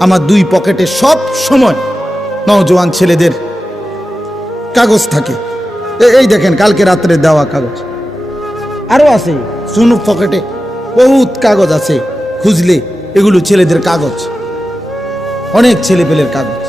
আমার দুই পকেটে সব সময় নওজোয়ান ছেলেদের কাগজ থাকে। এই দেখেন, কালকে রাত্রে দেওয়া কাগজ। আরও আছে সুনু পকেটে বহুত কাগজ আছে, খুঁজলে এগুলো ছেলেদের কাগজ। অনেক ছেলে পেলের কাগজ।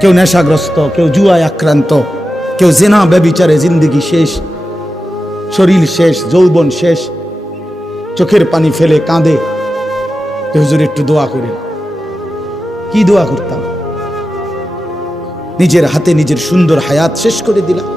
কেউ নেশাগ্রস্ত, কেউ জুয়ায় আক্রান্ত, কেউ জেনা ব্যবিচারে জিন্দিগি শেষ, শরীর শেষ, যৌবন শেষ, চোখের পানি ফেলে কাঁদে। হুজুর একটু দোয়া করেন কি দোয়া করতাম? নিজের হাতে নিজের সুন্দর হায়াত শেষ করে দিলাম।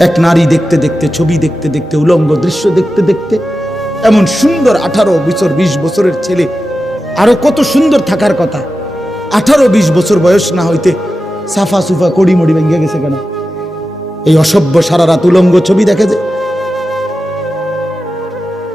এক নারী দেখতে দেখতে, ছবি দেখতে দেখতে, উলঙ্গ দৃশ্য দেখতে দেখতে, এমন সুন্দর আঠারো বছর বিশ বছরের ছেলে, আরও কত সুন্দর থাকার কথা। আঠারো, বিশ বছর বয়স না হইতে সাফা সুফা কড়ি মড়ি ভেঙে গেছে কেন? এই অসভ্য সারা রাত উলঙ্গ ছবি দেখে যে।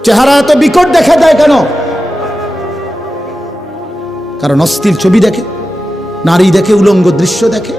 চেহারা এত বিকট দেখা যায় কেন? কারণ অস্থির ছবি দেখে, নারী দেখে, উলঙ্গ দৃশ্য দেখে।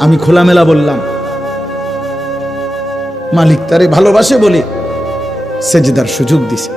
আমি খোলামেলা বললাম, মালিক তারে ভালোবাসে বলে সেজদার সুযোগ দিছে।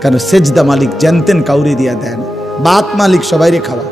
কারণ সেজদা মালিক জানতেন কাউরে দিয়া দেন বাত মালিক সবাইরে খাওয়া।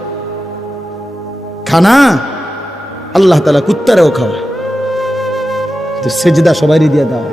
খানা আল্লাহ তালা কুত্তারেও খাওয়া। সেজদা সবাইরে দিয়া দেওয়া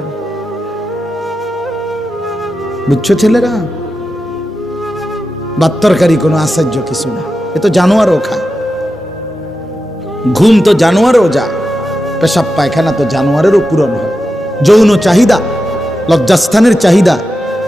বুঝছ ছেলেরা? বাত্তরকারী কোনো আশ্চর্য কিছু না। এ তো জানোয়ারও খায়। ঘুম তো জানোয়ারও যা পেশাব পায়খানা তো জানোয়ারেরও পূরণ হয়। যৌন চাহিদা, লজ্জাস্থানের চাহিদা,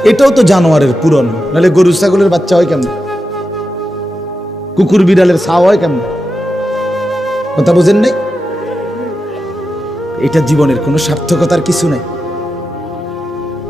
এটাও তো জানোয়ারের পূরণ হয়। নাহলে গরু, ছাগলের বাচ্চা হয় কেমন? কুকুর, বিড়ালের ছাও হয় কেমন? কথা বোঝেন নাই? এটা জীবনের কোনো সার্থকতার কিছু নাই।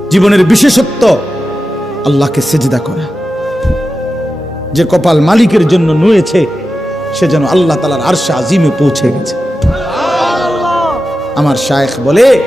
জীবনের বিশেষত্ব আল্লাহকে সেজদা করা। যে কপাল মালিকের জন্য নুয়েছে, সে যেন আল্লাহ তালার আরশা আজিমে পৌঁছে গেছে। আমার শায়েখ বলে,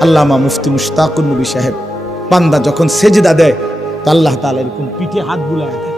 আল্লামা মুফতি মুশতাকুর নবী সাহেব, বান্দা যখন সেজদা দেয়, তো আল্লাহ তালা এরকম পিঠে হাত বুলায় দেয়।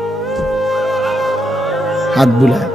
হাত বুলায়।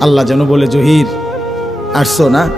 আল্লাহ যেন বলে, জহির, আসছো না?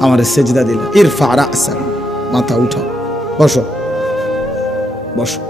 আমার সেজদা দিল। ইরফা রাসান মাথা উঠাও। বসো। বসো।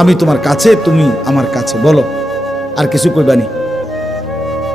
আমি তোমার কাছে, তুমি আমার কাছে, বলো। আর কিছু কইবানি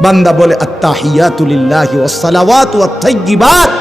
বান্দা বলে আত্তাহিয়াতুলিল্লাহি ওয়াসসালাওয়াতু ওয়াত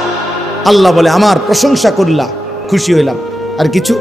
আল্লাহ বলে, আমার প্রশংসা করলা, খুশি হইলাম। আর কিছু?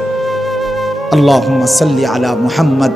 আল্লাহুম্মা সাল্লি আলা মুহাম্মদ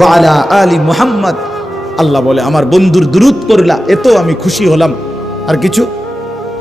ওয়া আলা আল্লাহ বলে, আমার বন্ধুর দুরূদ করলা এত আমি খুশি হলাম। আর কিছু?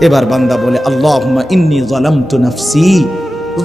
এবার বান্দা বলে, আল্লাহুম্মা ইন্নী যালামতু নাফসি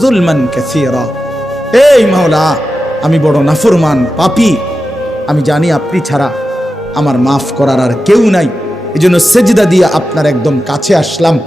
যুলমান কাসীরা। এই মাওলা আমি বড় নাফরমান, পাপি। আমি জানি আপনি ছাড়া আমার মাফ করার আর কেউ নাই। এই জন্য সেজদা দিয়ে আপনার একদম কাছে আসলাম।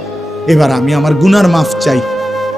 এবার আমি আমার গুনার মাফ চাই।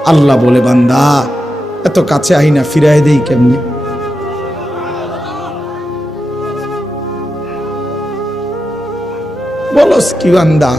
আল্লাহ বলে, বান্দা, এত কাছে আহি না ফিরাই দেই কেমনি? বলস কি বান্দা?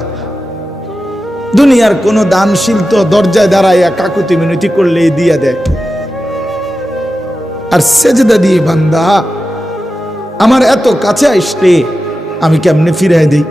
দুনিয়ার কোন দানশীল তো দরজায় দাঁড়াইয়া কাকুতি মিনতি করলে দিয়ে দেয়। আর সেজদা দিয়ে বান্দা, আমার এত কাছে আসলে আমি কেমনে ফিরাই দিই?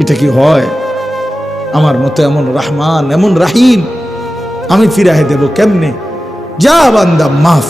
এটা কি হয়? আমার মতো এমন রহমান, এমন রাহিম আমি ফিরাই দেব কেমনে? যা বান্দা, মাফ।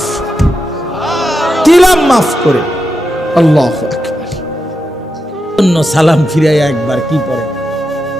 দিলাম মাফ করে। আল্লাহ জন্য সালাম ফিরাই একবার কি পড়ে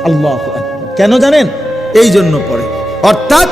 আল্লাহ কেন জানেন? এই জন্য পড়ে অর্থাৎ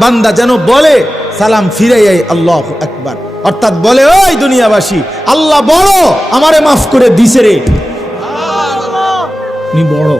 বান্দা যেন বলে সালাম ফিরাই আল্লাহ আকবার। অর্থাৎ বলে ওই দুনিয়াবাসী আল্লাহ বড় আমারে মাফ করে দিছে রে। উনি বড়।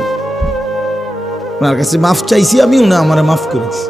ওনার কাছে মাফ চাইছি আমি উনি আমারে মাফ করেছি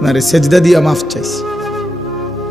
ওনারে সেজদা দিয়া মাফ চাইছি।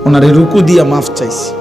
ওনারে রুকু দিয়া মাফ চাইছি।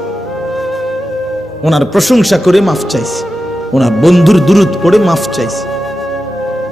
ওনার প্রশংসা করে মাফ চাইছি। ওনার বন্ধুর দূরত পড়ে মাফ চাইছি।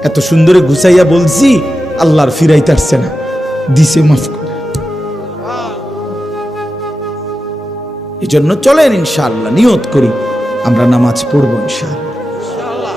এত সুন্দরে গুছাইয়া বলছি আল্লাহর ফিরাইতে আসছে না। দিছে মাফ করে এই জন্য চলেন ইনশাআল্লাহ, নিয়ত করি। আমরা নামাজ পড়ব ইনশাআল্লাহ।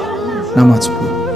নামাজ পড়ব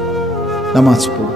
নামাজ পড়ব।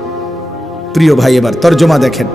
প্রিয় ভাই, এবার তর্জমা দেখেন।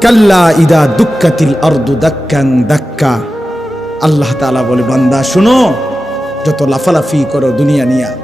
কাল্লা ইদা দুক্কাতিল আরদু দাক্কান দাক্কা। আল্লাহ তাআলা বলে, বান্দা, শুনো, যত লাফালাফি করো দুনিয়া নিয়া।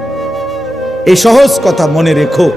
এই সহজ কথা মনে রেখো,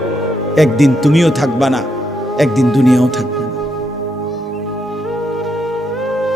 একদিন তুমিও থাকবা না, একদিন দুনিয়াও থাকবে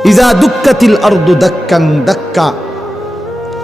ইজা দুক্কাতিল আরদু দাক্কাং দাক্কা।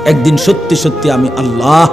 একদিন সত্যি সত্যি আমি আল্লাহ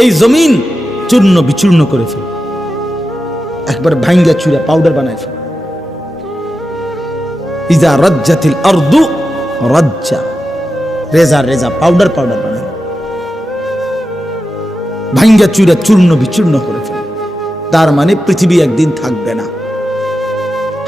এই জমিন চূর্ণ বিচূর্ণ করে ফেল। একবার ভাঙ্গা চুরা পাউডার বানায় ফেল। ইজা রজ্জাতিল আরদু রজ্জা। রেজা রেজা পাউডার পাউডার বানায় ভাঙ্গা চুরা চূর্ণ বিচূর্ণ করে ফেল। তার মানে পৃথিবী একদিন থাকবে না।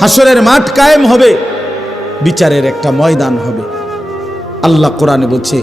হাসরের মাঠ কায়েম হবে। বিচারের একটা ময়দান হবে। আল্লাহ কোরআনে বলছে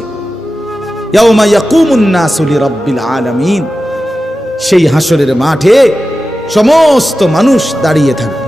আলামিন। সেই হাসরের মাঠে সমস্ত মানুষ দাঁড়িয়ে থাকবে।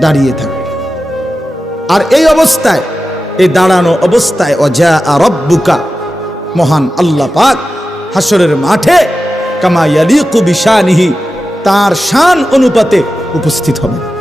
দাঁড়িয়ে থাকবে। আর এই অবস্থায়, এই দাঁড়ানো অবস্থায় অজা আর রব্বুকা, মহান আল্লাহ পাক হাসরের মাঠে, কামা ইয়ালিকু বিশানিহি, তার শান অনুপাতে উপস্থিত হবে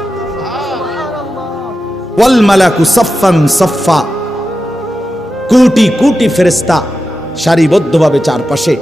ওয়াল কোটি কোটি ফেরেস্তা সারিবদ্ধভাবে চারপাশে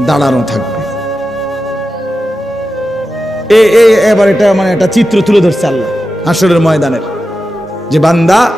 দাঁড়ানো থাকবে। এ এবার এটা মানে একটা চিত্র তুলে ধরছে আল্লাহ হাসরের ময়দানের। যে বান্দা,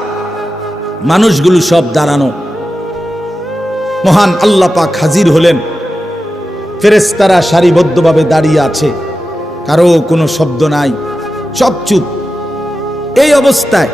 মানুষগুলো সব দাঁড়ানো। মহান আল্লাহ পাক হাজির হলেন। ফেরেস্তারা সারিবদ্ধভাবে দাঁড়িয়ে আছে। কারও কোনো শব্দ নাই। সব চুপ এই অবস্থায়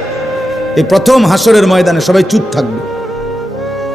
এই প্রথম হাসরের ময়দানে সবাই চুপ থাকবে।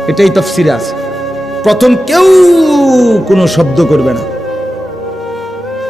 এটাই তফসিরে আছে। প্রথম কেউ কোনো শব্দ করবে না।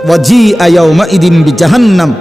ওয়াজি আয়াউমা ইদিম জাহান্নাম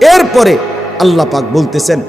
এরপরে আল্লাহ পাক বলতেছেন,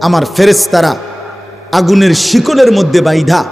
আমার ফেরেস্তারা আগুনের শিকলের মধ্যে বাইধা।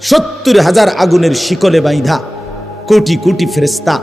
সত্তর হাজার আগুনের শিকলে বাইধা। কোটি কোটি ফেরেস্তা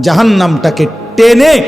জাহান্নামটাকে টেনে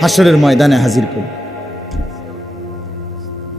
হাসরের ময়দানে হাজির করবে।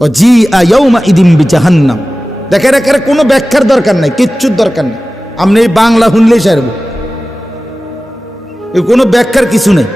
ও জি আয়াউমা ইদিম জাহান্নাম দেখে রেখে কোনো ব্যাখ্যার দরকার নাই, কিচ্ছুর দরকার নেই। আপনি এই বাংলা শুনলেই সারব। এ কোনো ব্যাখ্যার কিছু নেই।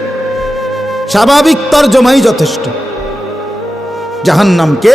স্বাভাবিক তর্জমাই যথেষ্ট। জাহান্নামকে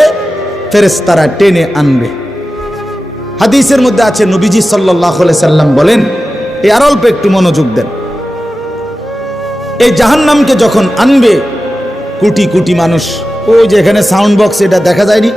ফেরেস্তারা টেনে আনবে। হাদিসের মধ্যে আছে, নবীজি সাল্লাহ সাল্লাম বলেন এই আর অল্প একটু মনোযোগ দেন। এই জাহান্নামকে যখন আনবে, কোটি কোটি মানুষ ওই যে এখানে সাউন্ড বক্স এটা দেখা যায়নি।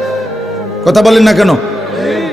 কথা বলেন না কেন?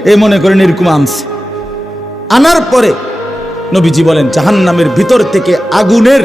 এই মনে করেন এরকম আনছে। আনার পরে নবীজি বলেন, জাহান্নামের ভিতর থেকে আগুনের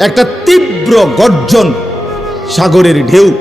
একটা তীব্র গর্জন সাগরের ঢেউ।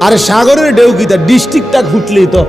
আর সাগরের ঢেউ কি? তার ডিস্ট্রিক্টটা ফুটলেই তো,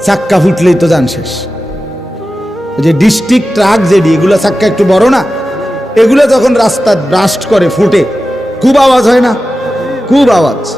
চাক্কা ফুটলেই তো যান শেষ। যে ডিস্ট্রিক্ট ট্রাক যেটি, এগুলো চাক্কা একটু বড় না? এগুলো যখন রাস্তা ব্রাস্ট করে, ফুটে, খুব আওয়াজ হয় না? খুব আওয়াজ।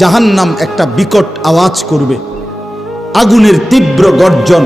জাহান্নাম একটা বিকট আওয়াজ করবে। আগুনের তীব্র গর্জন।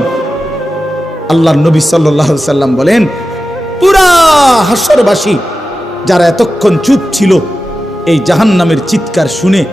আল্লাহ নবী সাল্লাম বলেন, পুরা হাসরবাসী যারা এতক্ষণ চুপ ছিল, এই জাহান্নামের চিৎকার শুনে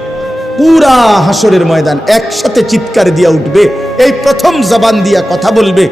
পুরা হাসরের ময়দান একসাথে চিৎকার দিয়া উঠবে, এই প্রথম জবান দিয়া কথা বলবে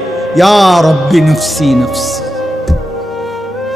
নফসি নফসি।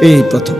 এই প্রথম।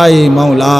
আয় মাওলা,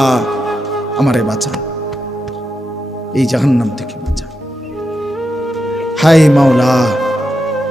আমারে বাঁচান। এই জাহান্নাম থেকে বাঁচান হায় মাওলা,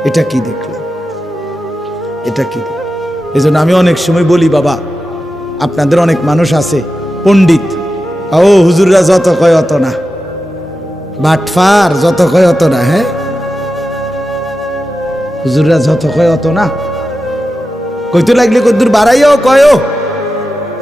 এটা কি দেখলাম? এটা কি এই জন্য আমি অনেক সময় বলি, বাবা, আপনাদের অনেক মানুষ আছে, পণ্ডিত। ও, হুজুররা যত কয় অত না। বাটফার যত কয় অত না হ্যাঁ? হুজুররা যত কয় অত না। কইতে লাগলে কদ্দুর বাড়াইও, কয়ও।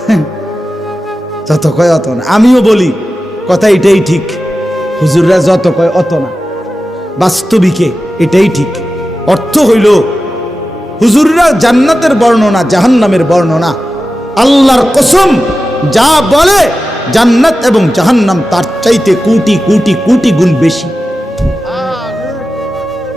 যত কয় অত না। আমিও বলি, কথা এটাই ঠিক। হুজুররা যত কয়, অত না। বাস্তবিকে এটাই ঠিক। অর্থ হইল, হুজুররা জান্নাতের বর্ণনা, জাহান্নামের বর্ণনা। আল্লাহর কসম, যা বলে জান্নাত এবং জাহান্নাম তার চাইতে কোটি কোটি কোটি গুণ বেশি।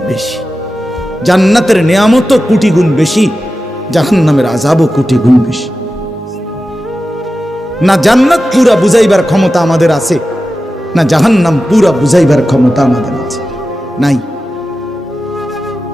বেশি। জান্নাতের নিয়ামত কোটি গুণ বেশি, জাহান্নামের আজাবও কোটি গুণ বেশি। না জান্নাত পুরা বুঝাইবার ক্ষমতা আমাদের আছে না জাহান্নাম পুরা বুঝাইবার ক্ষমতা আমাদের আছে। নাই।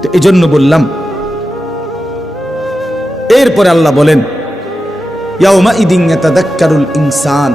তো এই জন্য বললাম, এরপরে আল্লাহ বলেন ইনসান,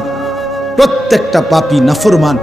প্রত্যেকটা পাপী নাফরমান,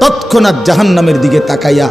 তৎক্ষণাৎ জাহান্নামের দিকে তাকাইয়া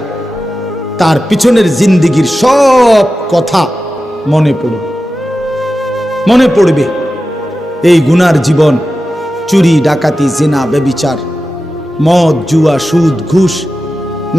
তার পিছনের জিন্দিগির সব কথা মনে পড়বে। মনে পড়বে, এই গুনার জীবন, চুরি, ডাকাতি, জেনা বেবিচার মদ, জুয়া, সুদ, ঘুষ,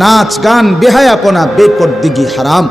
নাচ, গান, বেহায়াপনা, বেপরদিগি, হারাম,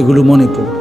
এগুলো মনে পড়বে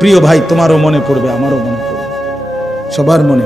প্রিয় ভাই, তোমারও মনে পড়বে, আমারও মনে পড়বে, সবার মনে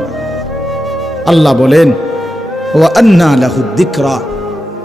আল্লাহ বলেন ও আন্না লাহুদ্দিকরা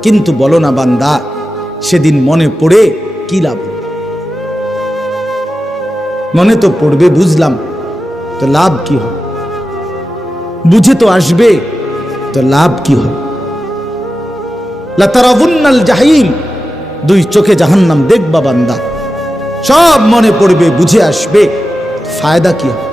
কিন্তু বলো না বান্দা, সেদিন মনে পড়ে কি লাভ মনে তো পড়বে, বুঝলাম, তো লাভ কি হবে? বুঝে তো আসবে, তো লাভ কি হবে? লতারাবুন্নাল জাহিম। দুই চোখে জাহান্নাম দেখবা বান্দা। সব মনে পড়বে, বুঝে আসবে। ফায়দা কি হবে?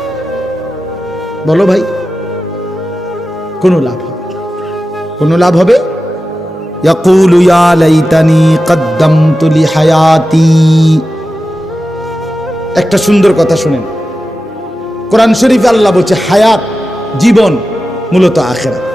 বলো ভাই, কোনো লাভ হবে কোনো লাভ হবে? একটা সুন্দর কথা শুনেন। কোরআন শরীফ আল্লাহ বলছে, হায়াত, জীবন মূলত আখেরা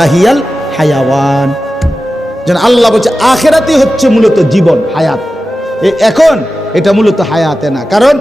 লাহিয়াল যেন আল্লাহ বলছে আখেরাতে হচ্ছে মূলত জীবন, হায়াত। এখন এটা মূলত হায়াতে না, কারণ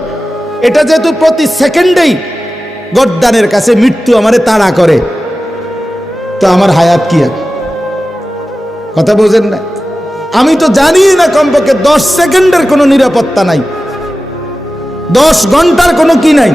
এটা যেহেতু প্রতি সেকেন্ডেই গদ্দানের কাছে মৃত্যু আমারে তাড়া করে। তো আমার হায়াত কি আছে কথা বোঝেন না? আমি তো জানি না কমপক্ষে দশ সেকেন্ডের কোনো নিরাপত্তা নাই। দশ ঘণ্টার কোনো কি নাই?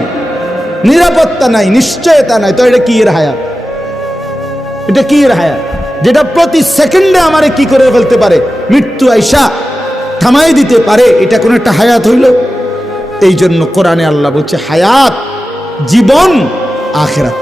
নিরাপত্তা নাই, নিশ্চয়তা নাই। তো এটা কি এর হায়াত? এটা কি হায়াত যেটা প্রতি সেকেন্ডে আমারে কি করে ফেলতে পারে? মৃত্যু আইসা থামাই দিতে পারে, এটা কোন একটা হায়াত হইল? এই জন্য কোরআনে আল্লাহ বলছে, হায়াত, জীবন, আখেরাত।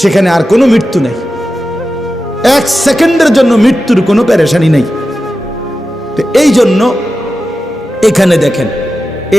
সেখানে আর কোনো মৃত্যু নেই। এক সেকেন্ডের জন্য মৃত্যুর কোনো পেরেশানি নেই। তো এই জন্য এখানে দেখেন,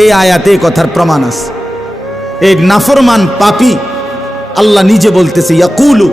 এই আয়াতে কথার প্রমাণ আছে। এই নাফরমান পাপি আল্লাহ নিজে বলতেছে, ইয়াকুলু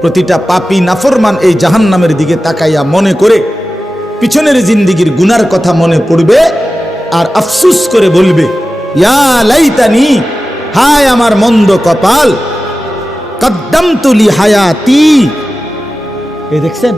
প্রতিটা পাপি নাফরমান এই জাহান্নামের দিকে তাকাইয়া মনে করে, পিছনের জিন্দিগির গুনার কথা মনে পড়বে আর আফসুস করে বলবে, ইয়া লাইতানি, হায় আমার মন্দ কপাল কদ্দম তুলি হায়াতি। এই দেখছেন?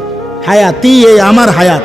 হায়াতি এই আমার হায়াত।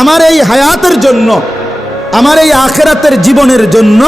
আমার এই হায়াতের জন্য, আমার এই আখেরাতের জীবনের জন্য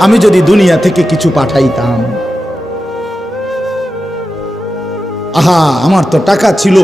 আমি যদি দুনিয়া থেকে কিছু পাঠাইতাম। আহা, আমার তো টাকা ছিল,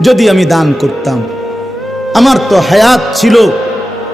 যদি আমি দান করতাম। আমার তো হায়াত ছিল,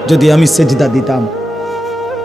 যদি আমি সেজদা দিতাম।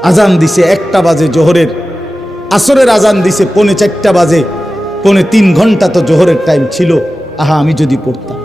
আজান দিছে একটা বাজে জোহরের, আসরের আজান দিছে পৌনে চারটা বাজে, পৌনে তিন ঘণ্টা তো জোহরের টাইম ছিল, আহা, আমি যদি পড়তাম।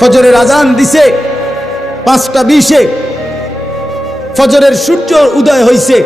ফজরের আজান দিছে পাঁচটা বিশে, ফজরের সূর্য উদয় হইছে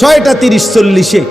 ছয়টা তিরিশ চল্লিশে।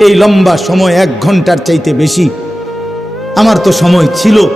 এই লম্বা সময় এক ঘণ্টার চাইতে বেশি। আমার তো সময় ছিল।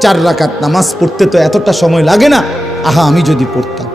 চার রাকাত নামাজ পড়তে তো এতটা সময় লাগে না। আহা, আমি যদি পড়তাম।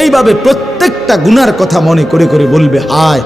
এইভাবে প্রত্যেকটা গুনার কথা মনে করে করে বলবে, হায়,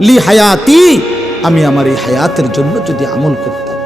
লি হায়াতি, আমি আমার এই হায়াতের জন্য যদি আমল করতাম।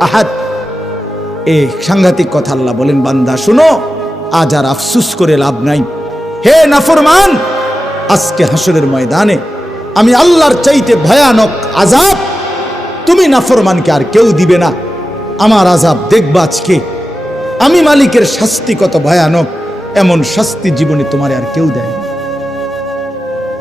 আহাদ। এ সাংঘাতিক কথা আল্লাহ বলেন, বান্দা, শুনো, আজ আর আফসুস করে লাভ নাই। হে নাফরমান, আজকে হাসরের ময়দানে আমি আল্লাহর চাইতে ভয়ানক আজাব তুমি নাফরমানকে আর কেউ দিবে না। আমার আজাব দেখবা আজকে। আমি মালিকের শাস্তি কত ভয়ানক, এমন শাস্তি জীবনে তোমার আর কেউ দেয় না।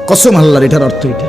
কসম আল্লাহর, এটার অর্থ এটা।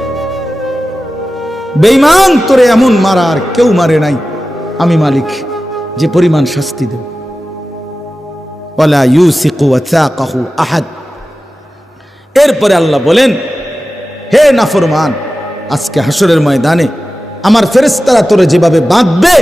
বেইমান তোরে এমন মারা আর কেউ মারে নাই। আমি মালিক, যে পরিমাণ শাস্তি দেব। ওয়ালা ইউসিকু ওয়াসাকাহু আহাদ। এরপরে আল্লাহ বলেন, হে নাফরমান, আজকে হাসরের ময়দানে আমার ফেরেশতারা তোরে যেভাবে বাঁধবে,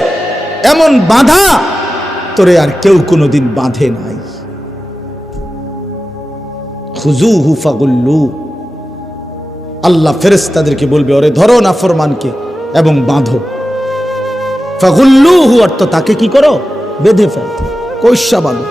এমন বাঁধা তোরে আর কেউ কোনোদিন বাঁধে নাই। খুজুহু ফাগুল্লু। আল্লাহ ফেরেশতাদেরকে বলবে, ওরে ধরো নাফরমানকে এবং বাঁধো। ফাগুল্লুহু অর্থ তাকে কি করো? বেঁধে ফেল, কৈশা বাঁধো,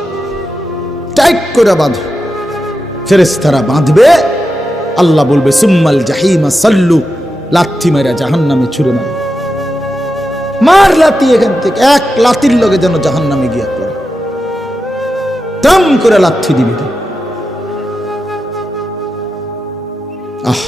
টাইট করে বাঁধো। ফেরেস্তারা বাঁধবে। আল্লাহ বলবে, সুম্মাল জাহিমা সাল্লু। লাথি মেরা জাহান নামে ছুড়ে মার। মার লাতি এখান থেকে, এক লাতির লগে যেন জাহান নামে গিয়া পড়ে। টম করে লাথি দিবি আহ,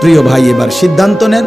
প্রিয় ভাই, এবার সিদ্ধান্ত নেন।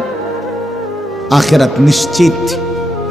আখেরাত নিশ্চিত,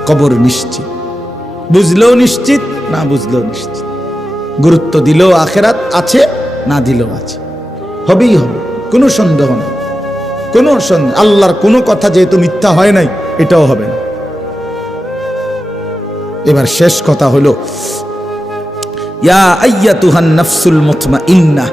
কবর নিশ্চিত। বুঝলেও নিশ্চিত, না বুঝলেও নিশ্চিত। গুরুত্ব দিলেও আখেরাত আছে। না দিলেও আছে। হবেই হবে, কোনো সন্দেহ নেই। কোনো সন্দেহ, আল্লাহর কোনো কথা যেহেতু মিথ্যা হয় নাই, এটাও হবে না। এবার শেষ কথা হলো, ইয়া মুতমা ইন্না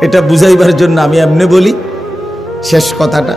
এটা বুঝাইবার জন্য আমি এমনি বলি, শেষ কথাটা,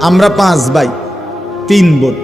আমরা পাঁচ ভাই, তিন বোন।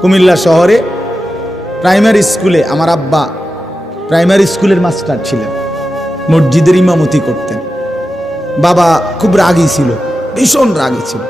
কুমিল্লা শহরে প্রাইমারি স্কুলে আমার আব্বা প্রাইমারি স্কুলের মাস্টার ছিলেন। মসজিদের ইমামতি করতেন। বাবা খুব রাগী ছিল, ভীষণ রাগী ছিল।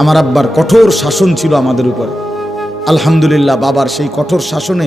আমার আব্বার কঠোর শাসন ছিল আমাদের উপর। আলহামদুলিল্লাহ বাবার সেই কঠোর শাসনে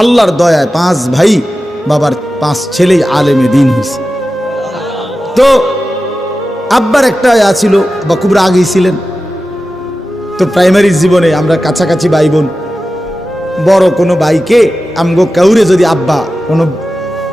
আল্লাহর দয়ায় পাঁচ ভাই, বাবার পাঁচ ছেলেই আলেমে দিন হয়েছে তো আব্বার একটা ইয়া ছিল বা খুব রাগী ছিলেন। তো প্রাইমারি জীবনে আমরা কাছাকাছি ভাই বোন, বড় কোনো বাইকে আমগো কাউরে যদি আব্বা কোনো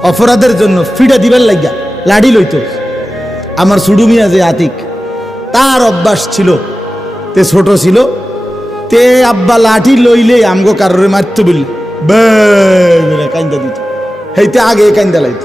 অপরাধের জন্য ফিডা দিবার লাগিয়া লাড়ি লইতো। আমার সুডুমিয়া যে আতিক, তার অভ্যাস ছিল, তে ছোট ছিল, তে আব্বা লাঠি লইলে আমগো কারোরে মারতো বলি কান্দা দিত। হেইতে আগে কান্দা লাইত।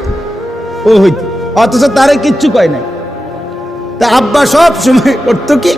ও হইত, অথচ তারে কিচ্ছু কয় নাই। তা আব্বা সব সময় করতো কি,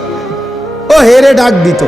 ও হেরে ডাক দিত,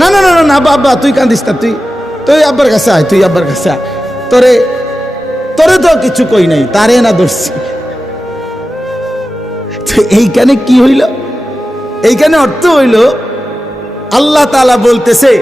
না না না না না, বাবা, তুই কান্দিস না, তুই তুই আব্বার কাছে আয়, তুই আব্বার কাছে আয়। তোরে তোরে তো কিছু কই নাই, তারে না ধরছি। এইখানে কি হইল? এইখানে অর্থ হইল, আল্লাহ তালা বলতেছে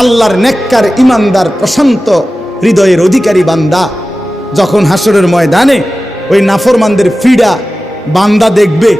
আল্লাহর নেককার ইমানদার প্রশান্ত হৃদয়ের অধিকারী বান্দা, যখন হাসরের ময়দানে ওই নাফরমানদের ফিডা বান্দা দেখবে,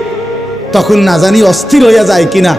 তখন না জানি অস্থির হইয়া যায় কিনা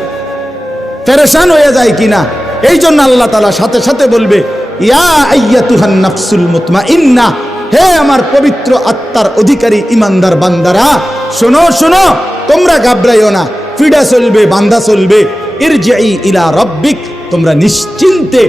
ফেরেশান হইয়া যায় কিনা। এই জন্য আল্লাহ তালা সাথে সাথে বলবে, ইয়া হে আমার পবিত্র আত্মার অধিকারী ইমানদার বান্দারা, শোনো শোনো, তোমরা ঘাবড়াইও না, ফিডা চলবে, বান্দা চলবে ইলা রব্বিক, তোমরা নিশ্চিন্তে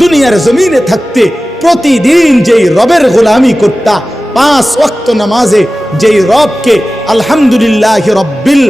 দুনিয়ার জমিনে থাকতে, প্রতিদিন যেই রবের গোলামি করতা পাঁচ ওয়াক্ত নামাজে যেই রবকে আলহামদুলিল্লাহ রব্বিল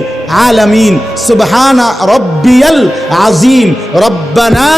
আলামিন, সুবহানা রব্বিয়াল আজিম রব্বানা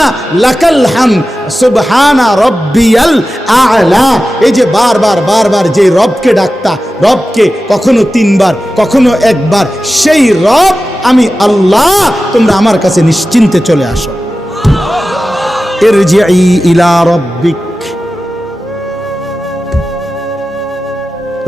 লাকাল হাম সুবহানা রব্বিয়াল আলা। এই যে বারবার বারবার যে রবকে ডাকতা, রবকে কখনো তিনবার, কখনো একবার, সেই রব আমি আল্লাহ, তোমরা আমার কাছে নিশ্চিন্তে চলে আসো। ইরজিই ইলা রব্বিক।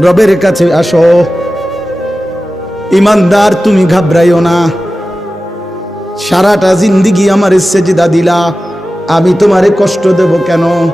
রবের কাছে আসো। ইমানদার, তুমি ঘাবড়াইও না। সারাটা জিন্দিগি আমার সেজদা দিলা। আমি তোমারে কষ্ট দেব কেন?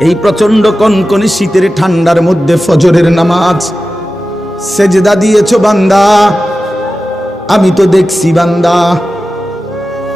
এই প্রচণ্ড কনকনে শীতের ঠান্ডার মধ্যে ফজরের নামাজ সেজদা দিয়েছ বান্দা। আমি তো দেখছি বান্দা।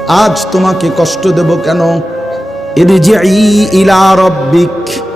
আজ তোমাকে কষ্ট দেব কেন? ইলা রব্বিক।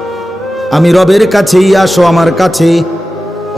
আমি রবের কাছেই আসো আমার কাছে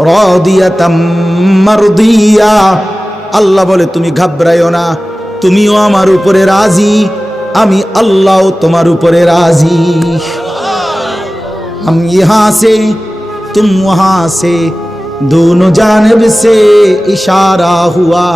রদিয়াতাম মারদিয়া আল্লাহ বলে তুমি ঘাবড়াইও না তুমিও আমার উপরে রাজি আমি আল্লাহ তোমার উপরে রাজি हम यहाँ से तुम वहां से दोनों जानब से ইশারা হুয়া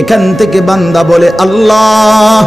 এখান থেকে বান্দা বলে আল্লাহ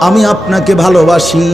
আমি আপনাকে ভালোবাসি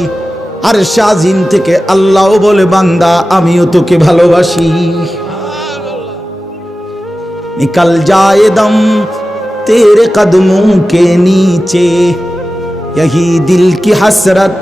আর শাজিম থেকে আল্লাহ বলে বান্দা আমিও তোকে ভালোবাসি निकल जाए दम तेरे कदमों के नीचे यही दिल की हसरत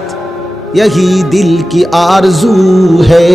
यही दिल की आरजू है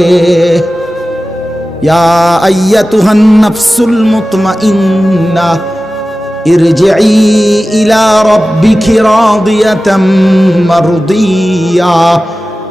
या अय्यतुहन नफ्सुल मुतमइन्ना इरजिई इला रब्बिकी रादियाताम মারদিয়া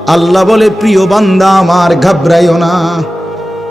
আল্লাহ বলে, প্রিয় বান্দা, আমার ঘাবড়াইও না।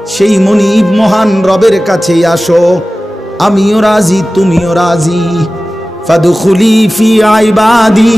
সেই মনিব মহান রবের কাছে আসো। আমিও রাজি, তুমিও রাজি। ফাদুখুলি ফি আইবাদি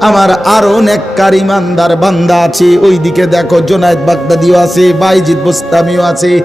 আমার আরও নেককার ইমানদার বান্দা আছে। ওইদিকে দেখো, জোনায়েদ বাগদাদিও আছে, বাইজিদ বোস্তামিও আছে।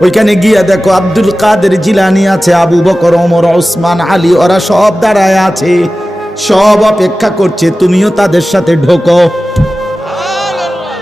ওইখানে গিয়া দেখো, আব্দুল কাদের জিলানি আছে, আবু বকর, ওমর, ওসমান, আলী, ওরা সব দাঁড়ায় আছে। সব অপেক্ষা করছে, তুমিও তাদের সাথে ঢোকো।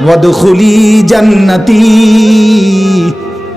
ওয়াদখুলি জান্নাতি।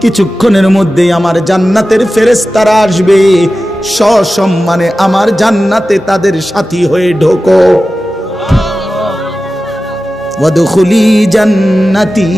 কিছুক্ষণের মধ্যে আমার জান্নাতের ফেরেশতারা আসবে। সসম্মানে আমার জান্নাতে তাদের সাথী হয়ে ঢোকো। ওয়াদখুলি জান্নাতি।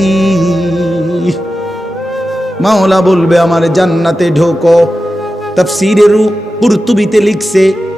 মাওলা বলবে, আমার জান্নাতে ঢোকো। তাফসীরের কুরতুবিতে লিখছে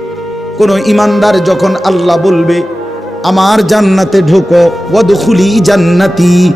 কোন ইমানদার যখন আল্লাহ বলবে, আমার জান্নাতে ঢোকো, ওয়াদখুলি জান্নাতি।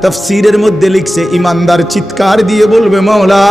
তাফসীরের মধ্যে লিখছে, ইমানদার চিৎকার দিয়ে বলবে, মাওলা,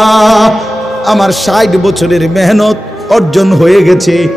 আমার ষাট বছরের মেহনত অর্জন হয়ে গেছে।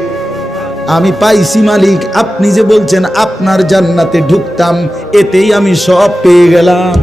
আমি পাইছি মালিক, আপনি যে বলছেন আপনার জান্নাতে ঢুকতাম, এতেই আমি সব পেয়ে গেলাম।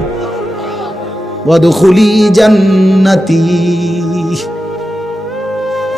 ওয়াদখুলি জান্নাতি।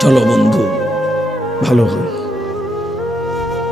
চলো বন্ধু, ভালো হই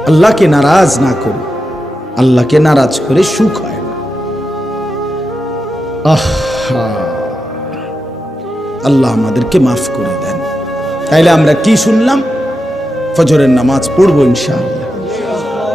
আল্লাহকে নারাজ না করে। আল্লাহকে নারাজ করে সুখ হয় না। আহা, আল্লাহ আমাদেরকে মাফ করে দেন। তাইলে আমরা কি শুনলাম? ফজরের নামাজ পড়ব ইনশাআল্লাহ।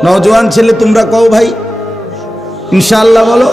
নজওয়ান ছেলে, তোমরা কও ভাই? ইনশাআল্লাহ বলো।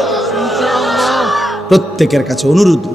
প্রত্যেকের কাছে অনুরোধ।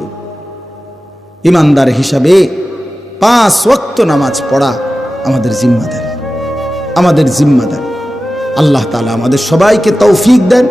ইমানদার হিসাবে পাঁচ ওয়াক্ত নামাজ পড়া আমাদের জিম্মাদার। আমাদের জিম্মাদার আল্লাহ তাআলা আমাদের সবাইকে তৌফিক দেন।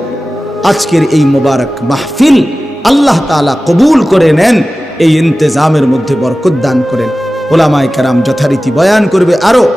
আজকের এই মোবারক মাহফিল আল্লাহ তাআলা কবুল করে নেন। এই ইন্তেজামের মধ্যে বরকত দান করেন। ওলামায় কারাম যথারীতি বয়ান করবে আরও।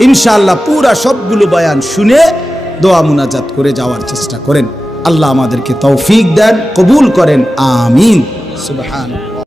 ইনশাআল্লাহ পুরা সবগুলো বয়ান শুনে দোয়া মুনাজাত করে যাওয়ার চেষ্টা করেন। আল্লাহ আমাদেরকে তৌফিক দেন, কবুল করেন। আমিন। সুবহান।